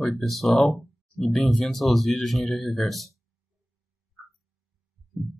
Oi pessoal e bem-vindos aos vídeos de Engenharia Reversa.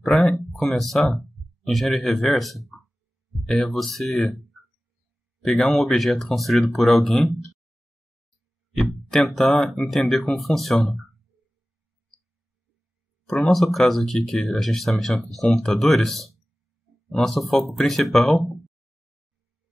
Para começar, Engenharia Reversa é você pegar um objeto construído por alguém e tentar entender como funciona. Para o nosso caso aqui, que a gente está mexendo com computadores, nosso foco principal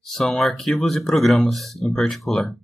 são arquivos e programas em particular.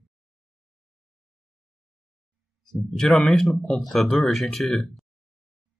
Geralmente no computador a gente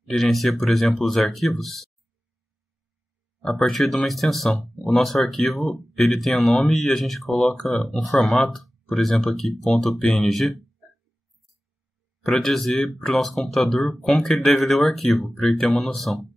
gerencia, por exemplo, os arquivos a partir de uma extensão. O nosso arquivo ele tem um nome e a gente coloca um formato, por exemplo aqui .png, para dizer para o nosso computador como que ele deve ler o arquivo, para ele ter uma noção.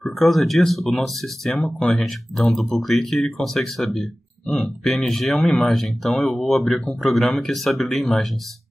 Por causa disso, o nosso sistema, quando a gente dá um duplo clique, ele consegue saber. Hum, PNG é uma imagem, então eu vou abrir com um programa que sabe ler imagens.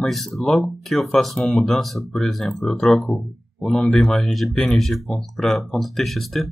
Mas logo que eu faço uma mudança, por exemplo, eu troco o nome da imagem de PNG para .txt,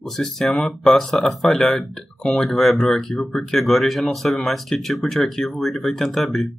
o sistema passa a falhar como ele vai abrir o arquivo, porque agora ele já não sabe mais que tipo de arquivo ele vai tentar abrir.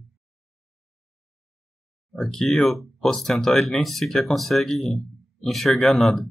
Aqui eu posso tentar, ele nem sequer consegue enxergar nada.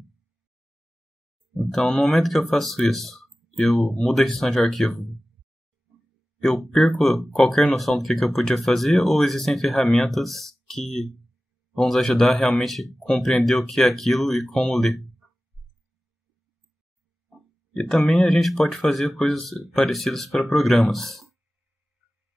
Então, no momento que eu faço isso, eu mudo a extensão de arquivo eu perco qualquer noção do que, que eu podia fazer ou existem ferramentas que vão nos ajudar a realmente compreender o que é aquilo e como ler. E também a gente pode fazer coisas parecidas para programas.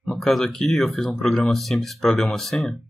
No caso aqui, eu fiz um programa simples para ler uma senha.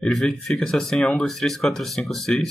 Ele verifica se a senha é 1, 2, 3, 4, 5, 6.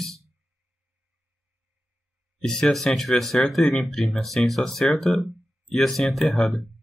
E se a senha estiver certa, ele imprime a senha está certa e a senha está errada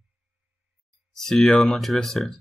se ela não tiver certo.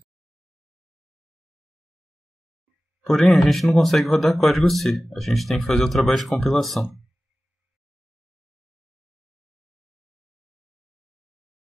Porém, a gente não consegue rodar código C, a gente tem que fazer o trabalho de compilação.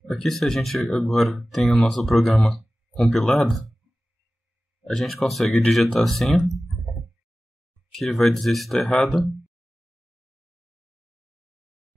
Aqui, se a gente agora tem o nosso programa compilado, a gente consegue digitar a senha, que ele vai dizer se está errada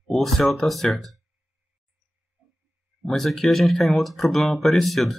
ou se ela está certa. Mas aqui a gente cai em outro problema parecido.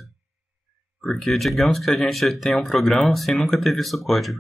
Porque digamos que a gente tem um programa sem nunca ter visto o código.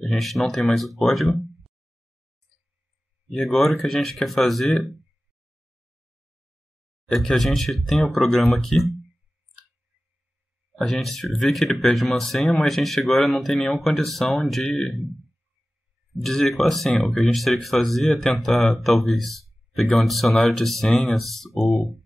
A gente não tem mais o código. E agora o que a gente quer fazer é que a gente tem o programa aqui. A gente vê que ele pede uma senha, mas a gente agora não tem nenhuma condição de dizer qual a senha. O que a gente teria que fazer é tentar, talvez, pegar um dicionário de senhas ou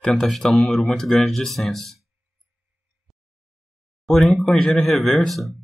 tentar chutar um número muito grande de senhas. Porém, com engenharia reversa,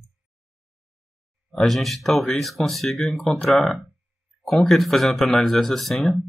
a gente talvez consiga encontrar como que ele está fazendo para analisar essa senha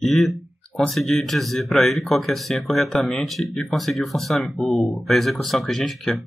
e conseguir dizer para ele qual é a senha corretamente e conseguir o o, a execução que a gente quer.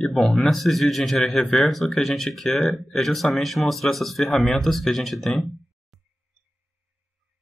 E bom, nesses vídeos de engenharia reversa, o que a gente quer é justamente mostrar essas ferramentas que a gente tem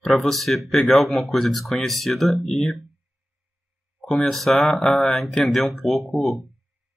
para você pegar alguma coisa desconhecida e começar a entender um pouco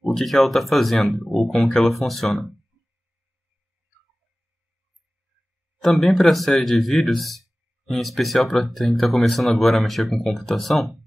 o que, que ela está fazendo ou como que ela funciona. Também para a série de vídeos, em especial para quem está começando agora a mexer com computação,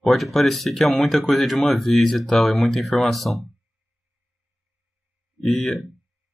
pode parecer que é muita coisa de uma vez e tal, é muita informação. E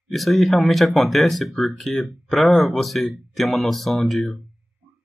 isso aí realmente acontece porque para você ter uma noção de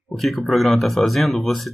o que, que o programa está fazendo, você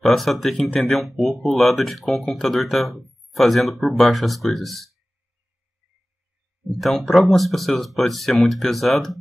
passa a ter que entender um pouco o lado de como o computador está fazendo por baixo as coisas. Então, para algumas pessoas pode ser muito pesado,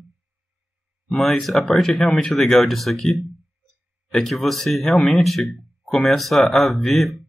mas a parte realmente legal disso aqui é que você realmente começa a ver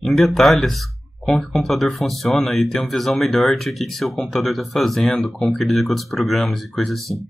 em detalhes como que o computador funciona e ter uma visão melhor de o que, que seu computador está fazendo, como que ele executa os programas e coisas assim.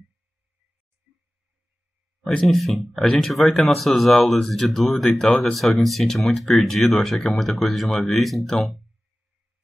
Mas enfim, a gente vai ter nossas aulas de dúvida e tal, se alguém se sente muito perdido ou acha que é muita coisa de uma vez, então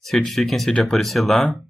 certifiquem-se de aparecer lá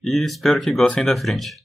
e espero que gostem da frente.